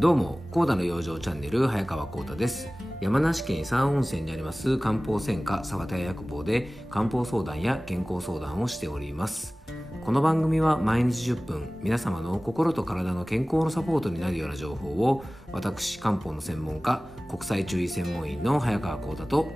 どうも、コーダの養生チャンネル、早川コーダです。山梨県伊佐温泉にあります漢方専科沢田屋薬房で漢方相談や健康相談をしております。この番組は毎日10分、皆様の心と体の健康のサポートになるような情報を、私、漢方の専門家、国際注意専門員の早川コーダと、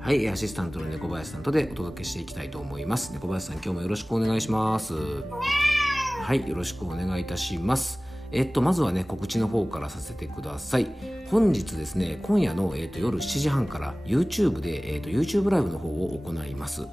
はい、アシスタントの猫林さんとでお届けしていきたいと思います。猫林さん、今日もよろしくお願いします。はい、よろしくお願いいたします。えっと、まずはね、告知の方からさせてください。本日ですね、今夜の、えっと、夜7時半から YouTube で、えっと、YouTube ライブの方を行います。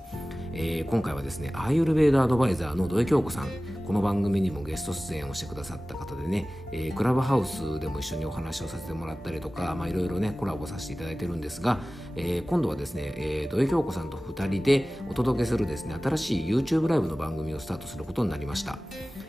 えー、今回はですねアーユルベーダアドバイザーの土井京子さん。この番組にもゲスト出演をしてくださった方でね、えー、クラブハウスでも一緒にお話をさせてもらったりとかいろいろねコラボさせていただいてるんですが、えー、今度はですね、えー、土井京子さんと2人でお届けするですね新しい YouTube ライブの番組をスタートすることになりました、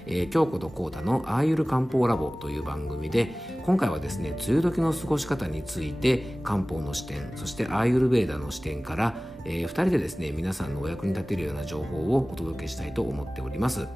えー、京子と浩太のアーユル漢方ラボという番組で今回はですね梅雨時の過ごし方について漢方の視点そしてアーユルベーダの視点からえー、2人でですね皆さんのお役に立てるような情報をお届けしたいと思っております、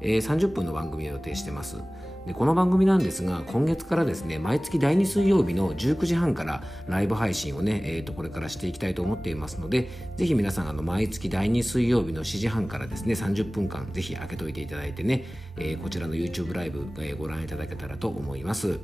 えー、30分の番組を予定してます。でこの番組なんですが今月からですね毎月第2水曜日の19時半からライブ配信をね、えー、とこれからしていきたいと思っていますのでぜひ皆さんあの毎月第2水曜日の7時半からですね30分間ぜひ開けといていただいてね、えー、こちらの YouTube ライブ、えー、ご覧いただけたらと思います。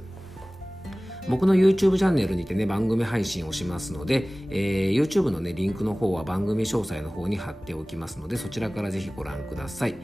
僕の YouTube チャンネルにてね、番組配信をしますので、えー、YouTube のね、リンクの方は番組詳細の方に貼っておきますので、そちらからぜひご覧ください。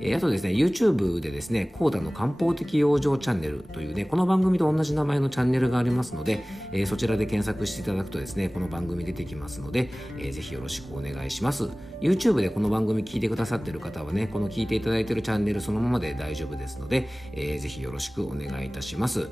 えー、あとですね、YouTube でですね、コーダの漢方的養生チャンネルというね、この番組と同じ名前のチャンネルがありますので、えー、そちらで検索していただくとですね、この番組出てきますので、えー、ぜひよろしくお願いします。YouTube でこの番組聞いてくださっている方はね、この聞いていただいているチャンネルそのままで大丈夫ですので、えー、ぜひよろしくお願いいたします。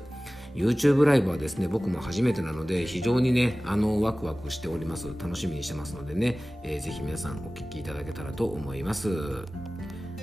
YouTube ライブはですね僕も初めてなので非常にねあのワクワクしております。楽しみにしてますのでね、えー、ぜひ皆さんお聞きいただけたらと思います。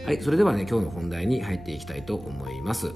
はいそれではね今日の本題に入っていきたいと思います。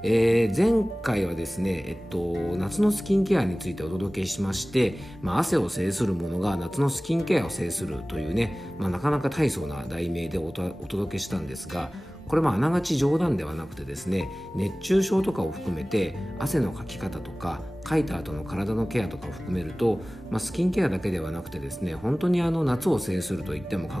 えー、前回はですね、えっと、夏のスキンケアについてお届けしまして、まあ、汗を制するものが夏のスキンケアを制するというね、まあ、なかなか大層な題名でお届けしたんですがこれもあながち冗談ではなくてですね熱中症とかを含めて汗のかき方とかかいた後の体のケアとかを含めると、まあ、スキンケアだけではなくてですね本当にあの夏を制すると言っても過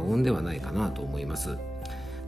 言ではないかなと思います。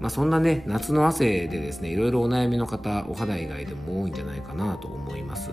まあ、そんなね夏の汗でですねいろいろお悩みの方お肌以外でも多いんじゃないかなと思います。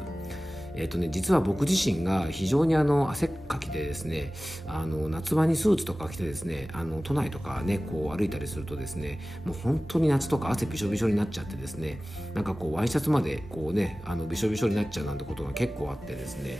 えっ、ー、とね、実は僕自身が非常にあの汗っかきでですねあの夏場にスーツとか着てですねあの都内とかねこう歩いたりするとですねもう本当に夏とか汗びしょびしょになっちゃってですねなんかこうワイシャツまでこうねあのびしょびしょになっちゃうなんてことが結構あってですね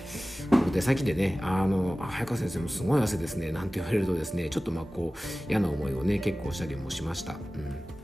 出先でねあの早川先生もすごい汗ですねなんて言われるとですねちょっとまあこう嫌な思いをね結構したりもしました。うん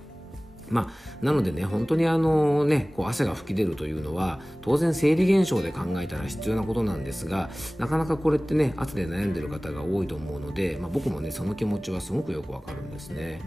まあ、なのでね本当にあのねこう汗が噴き出るというのは当然生理現象で考えたら必要なことなんですがなかなかこれってね汗で悩んでる方が多いと思うので、まあ、僕もねその気持ちはすごくよくわかるんですね。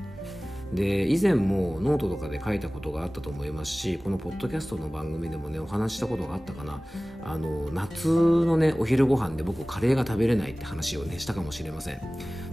で以前もノートとかで書いたことがあったと思いますしこのポッドキャストの番組でもねお話したことがあったかな。あの夏のねお昼ご飯で僕カレーが食べれないって話をねしたかもしれません。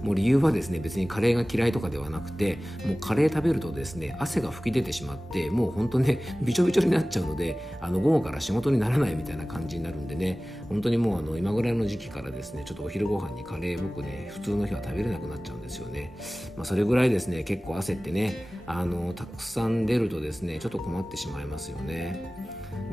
もう理由はですね別にカレーが嫌いとかではなくてもうカレー食べるとですね汗が噴き出てしまってもうほんとねびちょびちょになっちゃうのであの午後から仕事にならないみたいな感じになるんでね本当にもうあの今ぐらいの時期からですねちょっとお昼ご飯にカレー僕ね普通の日は食べれなくなっちゃうんですよね、まあ、それぐらいですね結構汗ってってねあのたくさん出るとですねちょっと困ってしまいますよね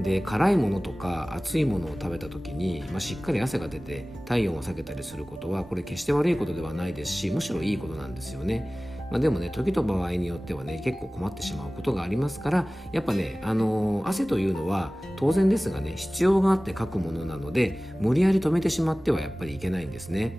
で辛いものとか熱いものを食べた時に、まあ、しっかり汗が出て体温を下げたりすることはこれ決して悪いことではないですしむしろいいことなんですよねまあ、でもね時と場合によってはね結構困ってしまうことがありますからやっぱね、あのー、汗というのは当然ですがね必要があってかくものなので無理やり止めてしまってはやっぱりいけないんですね。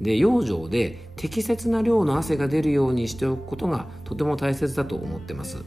で養生で適切な量の汗が出るようにしておくことがとても大切だと思ってます。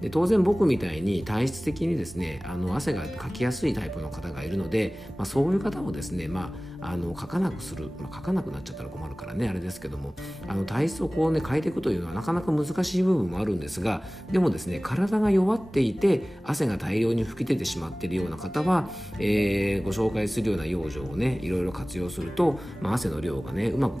で当然僕みたいに体質的にですねあの汗がかきやすいタイプの方がいるので、まあ、そういう方もですね、まあ、あのかかなくする、まあ、かかなくなっちゃったら困るからねあれですけどもあの体質をこうね変えていくというのはなかなか難しい部分もあるんですがでもですね体が弱っていて汗が大量に吹き出てしまっているような方は、えー、ご紹介するような養生をねいろいろ活用すると、まあ、汗の量がねうまく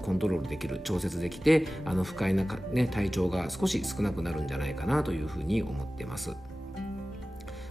コントロールできる調節できてあの不快な、ね、体調が少し少なくなるんじゃないかなというふうに思っていますってます。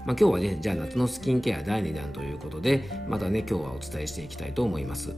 まあ、今日はねじゃあ夏のスキンケア第2弾ということでまたね今日はお伝えしていきたいと思います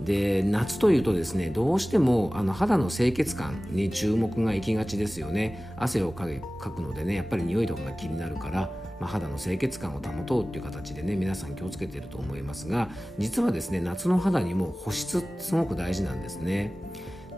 で夏というとですねどうしてもあの肌の清潔感に注目がいきがちですよね汗をかくのでねやっぱり匂いとかが気になるからまあ、肌の清潔感を保とうっていう形でね皆さん気をつけていると思いますが実はですね夏の肌にも保湿すごく大事なんですね。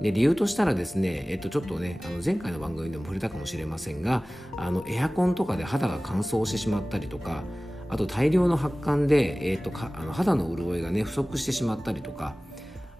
で理由としたらですね、えっと、ちょっとねあの前回の番組でも触れたかもしれませんがあのエアコンとかで肌が乾燥してしまったりとかあと大量の発汗で、えっと、かあの肌の潤いがね不足してしまったりとか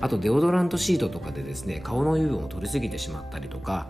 あとデオドラントシートとかでですね顔の油分を取りすぎてしまったりとか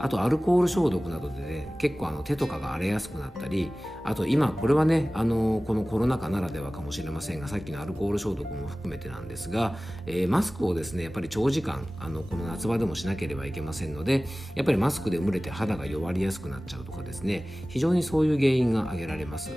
あとアルコール消毒などでね結構あの手とかが荒れやすくなったりあと今これはねあのこのコロナ禍ならではかもしれませんがさっきのアルコール消毒も含めてなんですが、えー、マスクをですねやっぱり長時間あのこの夏場でもしなければいけませんのでやっぱりマスクで蒸れて肌が弱りやすくなっちゃうとかですね非常にそういう原因が挙げられます。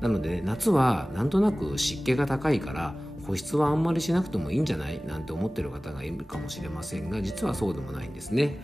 なので、ね、夏はなんとなく湿気が高いから保湿はあんまりしなくてもいいんじゃない？なんて思ってる方がいるかもしれませんが実はそうでもないんですね。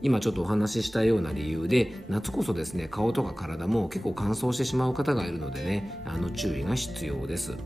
今ちょっとお話ししたような理由で夏こそですね顔とか体も結構乾燥してしまう方がいるのでねあの注意が必要です。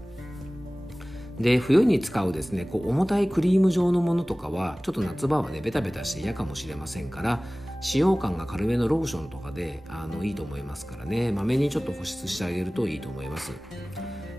で冬に使うですねこう重たいクリーム状のものとかはちょっと夏場はねベタベタして嫌かもしれませんから使用感が軽めのローションとかであのいいと思いますからね。まめにちょっと保湿してあげるといいと思います。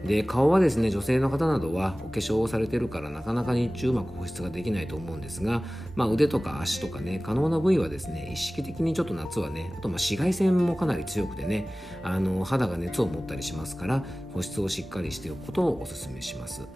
で顔はですね女性の方などはお化粧をされてるからなかなか日中うまく保湿ができないと思うんですが、まあ、腕とか足とかね可能な部位はですね意識的にちょっと夏はねあとま紫外線もかなり強くてねあの肌が熱を持ったりしますから保湿をしっかりしておくことをお勧めします。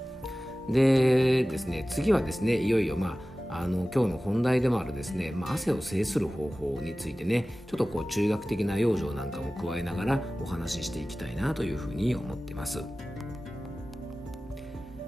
でですね次はですねいよいよまああの今日の本題でもあるですね、まあ、汗を制する方法についてねちょっとこう中学的な養生なんかも加えながらお話ししていきたいなというふうに思ってます。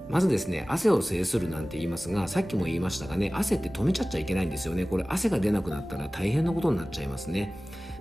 まずですね汗を制するなんて言いますがさっきも言いましたがね汗って止めちゃっちゃいけないんですよね。これ汗が出なくなったら大変なことになっちゃいますね、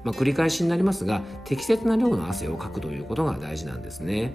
まあ、繰り返しになりますが適切な量の汗をかくということが大事なんですね。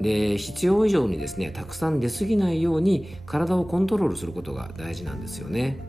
で必要以上にですねたくさん出過ぎないように体をコントロールすることが大事なんですよね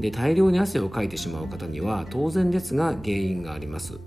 で大量に汗をかいてしまう方には当然ですが原因があります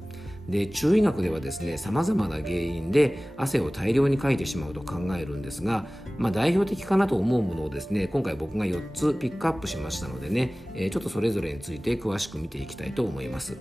で中医学ではですねさまざまな原因で汗を大量にかいてしまうと考えるんですが、まあ、代表的かなと思うものをですね今回僕が4つピックアップしましたのでね、え、ちょっとそれぞれについて詳しく見ていきたいと思います。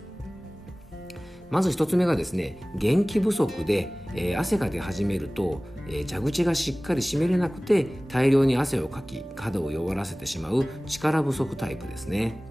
まず1つ目がですね元気不足で、えー、汗が出始めると、えー、蛇口がしっかり締めれなくて大量に汗をかき肌を弱らせてしまう力不足タイプですね。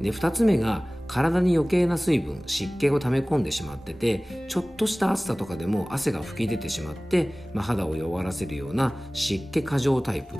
で2つ目が体に余計な水分湿気を溜め込んでしまっててちょっとした暑さとかでも汗が噴き出てしまって、まあ、肌を弱らせるような湿気過剰タイプ。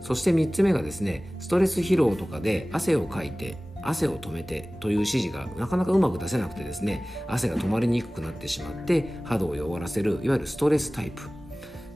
そして3つ目がですねストレス疲労とかで汗をかいて汗を止めてという指示がなかなかうまく出せなくてですね汗が止まりにくくなってしまって肌を弱らせるいわゆるストレスタイプ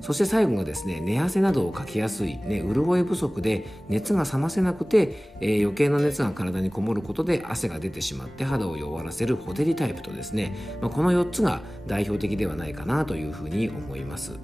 そして最後がですね寝汗などをかきやすい、ね、潤い不足で熱が冷ませなくて、えー、余計な熱が体にこもることで汗が出てしまって肌を弱らせるホテリタイプとですね、まあ、この4つが代表的ではないかなというふうに思います。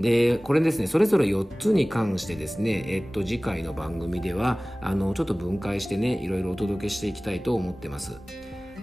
でこれですねそれぞれ4つに関してですね、えっと、次回の番組ではあのちょっと分解してねいろいろお届けしていきたいと思ってます。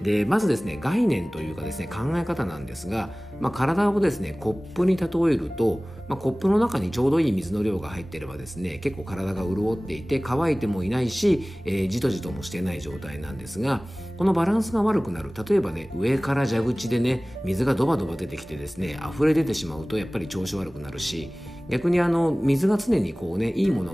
でまずですね概念というかですね考え方なんですが、まあ、体をですねコップに例えると、まあ、コップの中にちょうどいい水の量が入ってればですね結構体が潤っていて乾いてもいないし、えー、じとじともしてない状態なんですがこのバランスが悪くなる。例えばね上から蛇口でね水がドバドバ出てきてですね溢れ出てしまうとやっぱり調子悪くなるし逆にあの水が常にこうねいいもの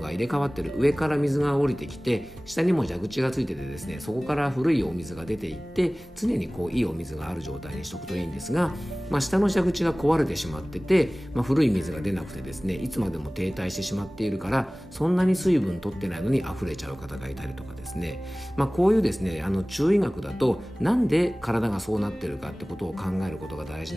が入れ替わってる。上から水が降りてきて下にも蛇口がついててですねそこから古いお水が出ていって常にこういいお水がある状態にしとくといいんですが、まあ、下の蛇口が壊れてしまってて、まあ、古い水が出なくてですねいつまでも停滞してしまっているからそんなに水分取ってないのに溢れちゃう方がいたりとかですね、まあ、こういうですねあの中医学だとなんで体がそうなってるかってことを考えることが大事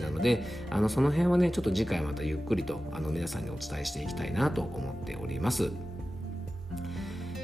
なのであのその辺はねちょっと次回またゆっくりとあの皆さんにお伝えします伝えしていきたいなと思っております。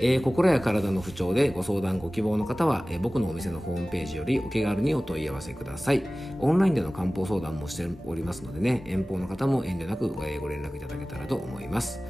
えー、心や体の不調でご相談ご希望の方は、えー、僕のお店のホームページよりお気軽にお問い合わせください。オンラインでの漢方相談もしておりますのでね遠方の方も遠慮なくご連絡いただけたらと思います。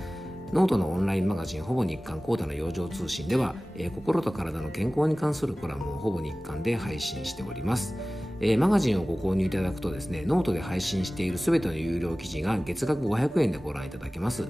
ノートのオンラインマガジンほぼ日刊コータの養生通信では、えー、心と体の健康に関するコラムをほぼ日刊で配信しております。えー、マガジンをご購入いただくとですねノートで配信している全ての有料記事が月額500円でご覧いただけます、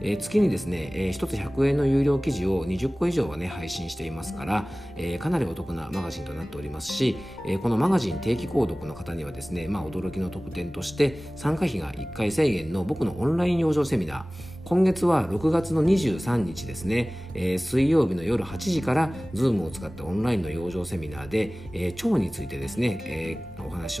えー、月にですね、えー、1つ100円の有料記事を20個以上はね配信していますから、えー、かなりお得なマガジンとなっておりますし、えー、このマガジン定期購読の方にはですね、まあ、驚きの特典として参加費が1回1000円の僕のオンライン養生セミナー今月は6月の23日ですね、えー、水曜日の夜8時から Zoom を使ったオンラインの養生セミナーで、えー、腸についてですね、えー、お話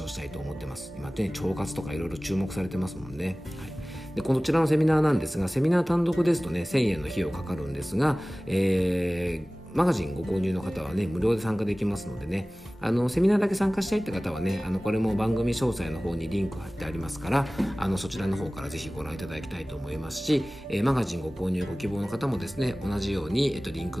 をしたいと思ってます。今ね腸活とかいろいろ注目されてますもんね、はい。でこちらのセミナーなんですがセミナー単独ですとね1000円の費用かかるんですが、えーマガジンご購入の方はね無料で参加できますのでね。あのセミナーだけ参加したいって方はねあのこれも番組詳細の方にリンク貼ってありますからあのそちらの方からぜひご覧いただきたいと思いますし、えー、マガジンご購入ご希望の方もですね同じように、えっと、リンク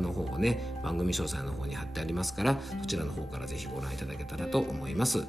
の方をね番組詳細の方に貼ってありますからそちらの方からぜひご覧いただけたらと思います。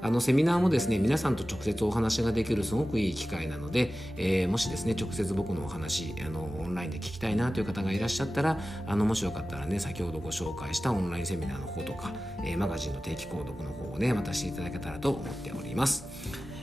あのセミナーもですね皆さんと直接お話ができるすごくいい機会なので、えー、もしですね直接僕のお話あのオンラインで聞きたいなという方がいらっしゃったらあのもしよかったらね先ほどご紹介したオンラインセミナーの方とか、えー、マガジンの定期購読の方をねまたしていただけたらと思っております、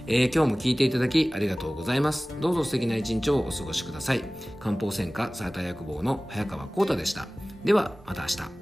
えー、今日も聞いていただきありがとうございます。どうぞ素敵な一日をお過ごしください。漢方専科サーター薬房の早川浩太でした。ではまた明日。